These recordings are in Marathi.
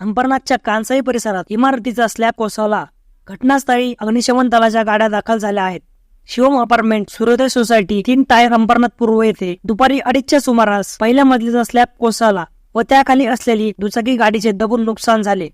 अंबरनाथच्या कांसाई परिसरात इमारतीचा स्लॅब कोसळला. घटनास्थळी अग्निशमन दलाच्या गाड्या दाखल झाल्या आहेत. शिवम अपार्टमेंट सूर्योदय सोसायटी तीन टायर अंबरनाथ पूर्व येथे दुपारी अडीचच्या सुमारास पहिल्या मजलीचा स्लॅब कोसळला व त्याखाली असलेली दुचाकी गाडीचे दबून नुकसान झाले.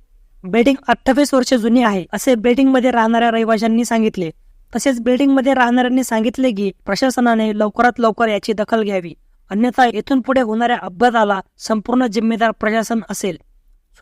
बिल्डिंग अठ्ठावीस वर्ष जुनी आहे असे बिल्डिंगमध्ये राहणाऱ्या रहिवाशांनी सांगितले. तसेच बिल्डिंगमध्ये राहणाऱ्यांनी सांगितले की प्रशासनाने लवकरात लवकर याची दखल घ्यावी. अन्यथा येथून पुढे होणाऱ्या अपघाताला संपूर्ण जिम्मेदार प्रशासन असेल.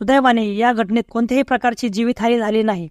सुदैवाने या घटनेत कोणत्याही प्रकारची जीवितहानी झाली नाही.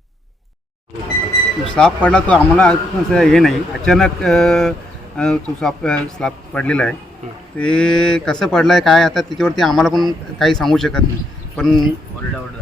साप पडला तो आम्हाला असं हे नाही. अचानक अ, तो स्लाब साप पडलेला आहे. ते कसं पडलं आहे काय आता त्याच्यावरती आम्हाला पण काही सांगू शकत नाही. पण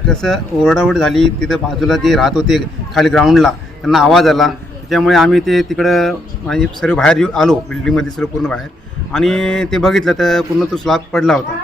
कसं ओरडाओरड झाली तिथं बाजूला जे राहत होते खाली ग्राउंडला त्यांना आवाज आला. त्याच्यामुळे आम्ही ते तिकडं म्हणजे सर्व बाहेर येऊ आलो बिल्डिंगमध्ये सर्व पूर्ण बाहेर. आणि ते बघितलं तर पूर्ण तो स्लाब पडला होता.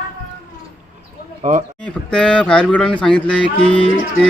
अ, फक्त फायर ब्रिगेडने सांगितलं आहे की ते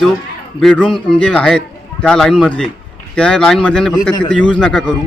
जो बेडरूम म्हणजे आहेत त्या लाईनमधले त्या लाईनमधल्याने फक्त तिथे यूज नका करू.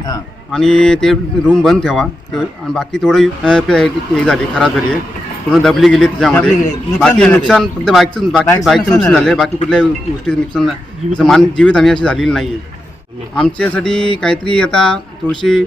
आणि ते रूम बंद ठेवा. आणि बाकी थोडं हे झाली खराब झाली. आहे पूर्ण दबली गेली त्याच्यामध्ये. बाकी. नुकसान फक्त बाईकचं बाकी बाईकचं नुकसान झालं. बाकी कुठल्याही गोष्टीचं नुकसान मान जीवितहानी अशी झालेली नाही आहे आमच्यासाठी काहीतरी आता थोडीशी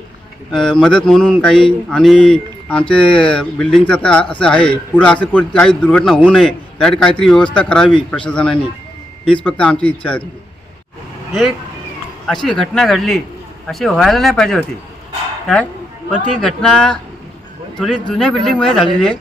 मदत म्हणून काही आणि आमचे बिल्डिंगचं आता असं आहे पुढं असं कोण काही दुर्घटना होऊ नये त्यासाठी काहीतरी व्यवस्था करावी प्रशासनाने. हीच फक्त आमची इच्छा आहे. हे अशी घटना घडली अशी व्हायला नाही पाहिजे होती. काय? पण ती घटना थोडी जुन्या बिल्डिंगमध्ये झालेली आहे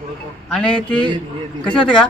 आणि ती कशी होते का?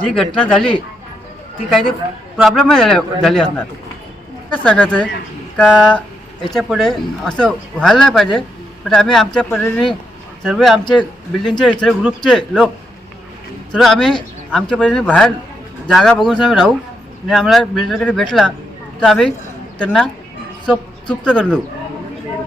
जी घटना झाली ती काहीतरी प्रॉब्लेम झाल्या झाली असणार. तेच सांगायचं? आहे याच्यापुढे असं व्हायला नाही पाहिजे. पण आम्ही आमच्या पद्धतीने सर्व आमचे बिल्डिंगचे सर्व ग्रुपचे लोक सर्व आम्ही आमच्या पद्धतीने बाहेर जागा बघून आम्ही राहू. आणि आम्हाला बिल्डरकडे भेटला तर आम्ही त्यांना सोप सुप्त करून देऊ